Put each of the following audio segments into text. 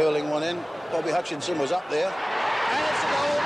curling one in. Bobby Hutchinson was up there. And it's a goal.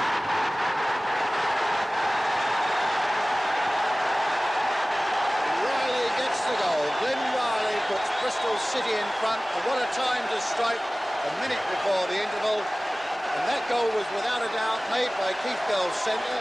Riley gets the goal. Glyn Riley puts Bristol City in front. What a time to strike a minute before the interval. And that goal was without a doubt made by Keith Bell's centre.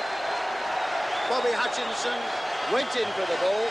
Bobby Hutchinson went in for the ball.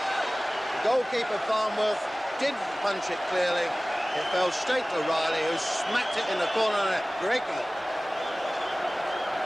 Goalkeeper Farnworth didn't punch it clearly. It fell straight to Riley, who smacked it in the corner. Great goal.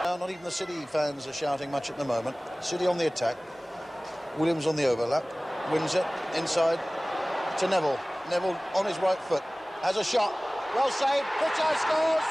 Now, not even the City fans are shouting much at the moment. City on the attack. Williams on the overlap. Wins it inside to Neville. Neville on his right foot. Has a shot. Well saved. Pritchard scores.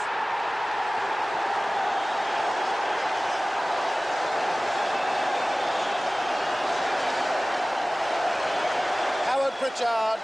Howard Pritchard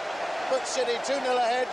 puts City 2 0 ahead.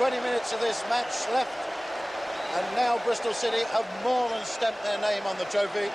20 minutes of this match left. And now Bristol City have more than stamped their name on the trophy.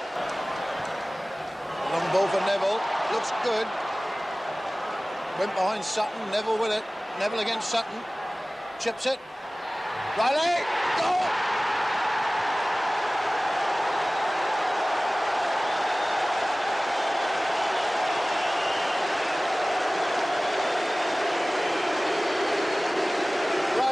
Long ball for Neville. Looks good. Went behind Sutton. Neville with it. Neville against Sutton. Chips it. Riley! Goal!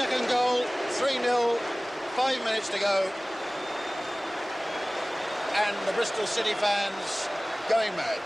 Second goal. 3-0. Five minutes to go. And the Bristol City fans going mad.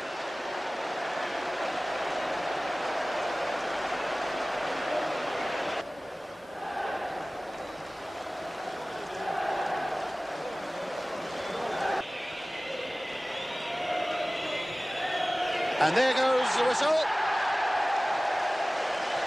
And there goes the whistle.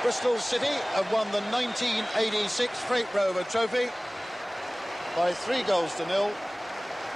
Bristol City have won the 1986 Freight Rover Trophy by three goals to nil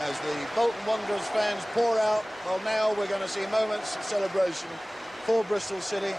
as the Bolton Wanderers fans pour out. Well, now we're going to see moments of celebration for Bristol City.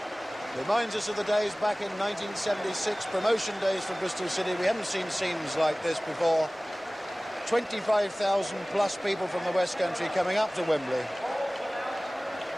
Reminds us of the days back in 1976, promotion days for Bristol City. We haven't seen scenes like this before. 25,000 plus people from the West Country coming up to Wembley.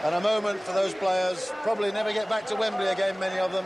And a moment for those players, probably never get back to Wembley again, many of them.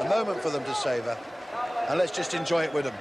A moment for them to savour. And let's just enjoy it with them.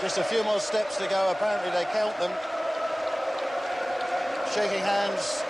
Just a few more steps to go. Apparently they count them. Shaking hands.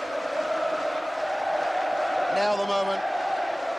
Now the moment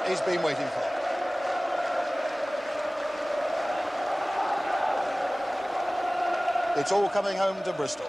he's been waiting for. It's all coming home to Bristol.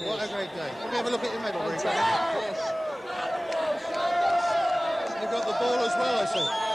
Done. What a great day. Let me have a look at your medal, Rick. You've got the ball as well, I see.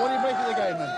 What do you make of the game, then?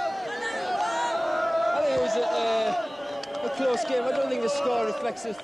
I think it was a, uh, a close game. I don't think the score reflects the,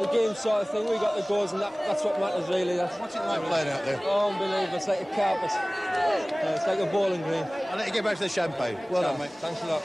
the game sort of thing. We got the goals, and that, that's what matters really. That's, What's it like playing out there? oh, unbelievable! It's like a carpet. Uh, it's like a bowling green. I'll let you get back to the champagne. Well done, mate. Thanks a lot.